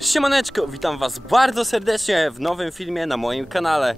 Siemaneczko, witam was bardzo serdecznie w nowym filmie na moim kanale.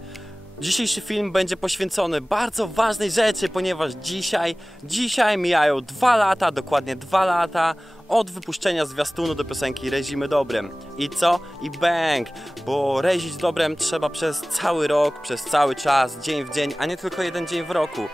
Dzisiejszy film będzie poświęcony bardzo ważnej rzeczy, ponieważ dzisiaj, dzisiaj mijają dwa lata, dokładnie dwa lata od wypuszczenia zwiastunu do piosenki Rezimy Dobrem. I co? I bang! Bo rezić dobrem trzeba przez cały rok, przez cały czas, dzień w dzień, a nie tylko jeden dzień w roku.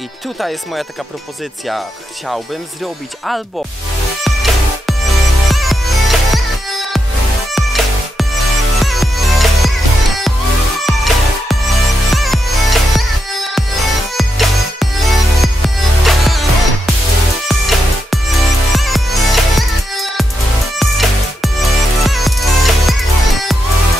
I tutaj jest moja taka propozycja. Chciałbym zrobić albo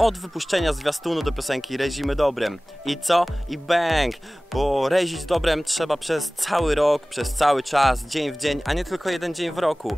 od wypuszczenia zwiastunu do piosenki Rezimy Dobrem. I co? I bang! Bo rezić dobrem trzeba przez cały rok, przez cały czas, dzień w dzień, a nie tylko jeden dzień w roku.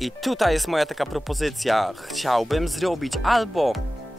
I tutaj jest moja taka propozycja. Chciałbym zrobić albo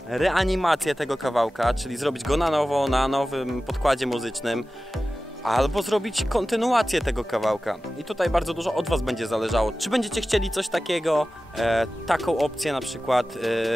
reanimację tego kawałka, czyli zrobić go na nowo, na nowym podkładzie muzycznym, albo zrobić kontynuację tego kawałka. I tutaj bardzo dużo od Was będzie zależało. Czy będziecie chcieli coś takiego, e, taką opcję na przykład,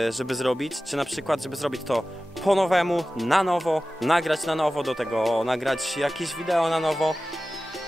e, żeby zrobić, czy na przykład, żeby zrobić to po nowemu, na nowo, nagrać na nowo, do tego nagrać jakieś wideo na nowo.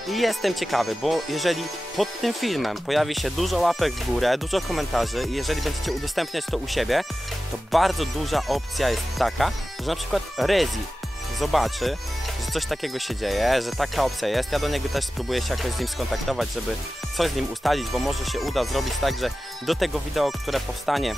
I jestem ciekawy, bo jeżeli pod tym filmem pojawi się dużo łapek w górę, dużo komentarzy i jeżeli będziecie udostępniać to u siebie, to bardzo duża opcja jest taka, że na przykład Rezi zobaczy, że coś takiego się dzieje, że taka opcja jest. Ja do niego też spróbuję się jakoś z nim skontaktować, żeby coś z nim ustalić, bo może się uda zrobić tak, że do tego wideo, które powstanie,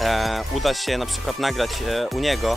e, uda się na przykład nagrać e, u niego,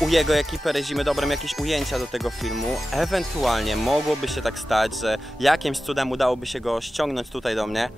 u jego ekipy Rezimy Dobrem jakieś ujęcia do tego filmu. Ewentualnie mogłoby się tak stać, że jakimś cudem udałoby się go ściągnąć tutaj do mnie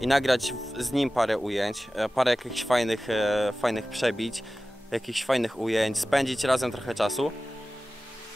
i nagrać z nim parę ujęć, e, parę jakichś fajnych, e, fajnych przebić, jakichś fajnych ujęć, spędzić razem trochę czasu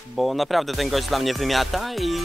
bo naprawdę ten gość dla mnie wymiata i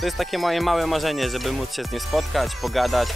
to jest takie moje małe marzenie, żeby móc się z nim spotkać, pogadać.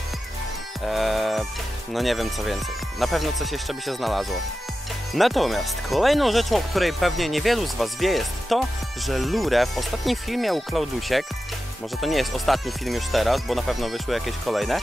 Eee, no nie wiem co więcej. Na pewno coś jeszcze by się znalazło. Natomiast kolejną rzeczą, o której pewnie niewielu z Was wie, jest to, że Lure w ostatnim filmie u Klaudusiek, może to nie jest ostatni film już teraz, bo na pewno wyszły jakieś kolejne,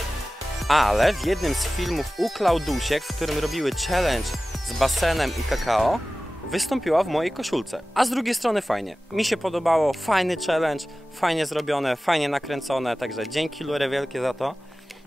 ale w jednym z filmów u Klaudusiek, w którym robiły challenge z basenem i kakao, wystąpiła w mojej koszulce. A z drugiej strony fajnie. Mi się podobało, fajny challenge, fajnie zrobione, fajnie nakręcone, także dzięki Lure wielkie za to.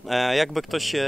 E, jakby ktoś e,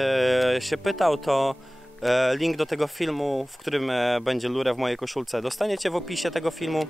się pytał, to e, link do tego filmu, w którym będzie Lure w mojej koszulce, dostaniecie w opisie tego filmu.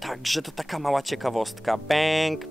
Także to taka mała ciekawostka. Bang,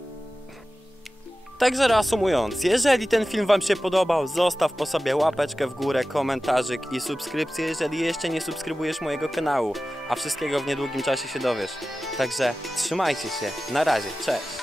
Także reasumując, jeżeli ten film Wam się podobał, zostaw po sobie łapeczkę w górę, komentarzyk i subskrypcję, jeżeli jeszcze nie subskrybujesz mojego kanału, a wszystkiego w niedługim czasie się dowiesz. Także trzymajcie się, na razie, cześć!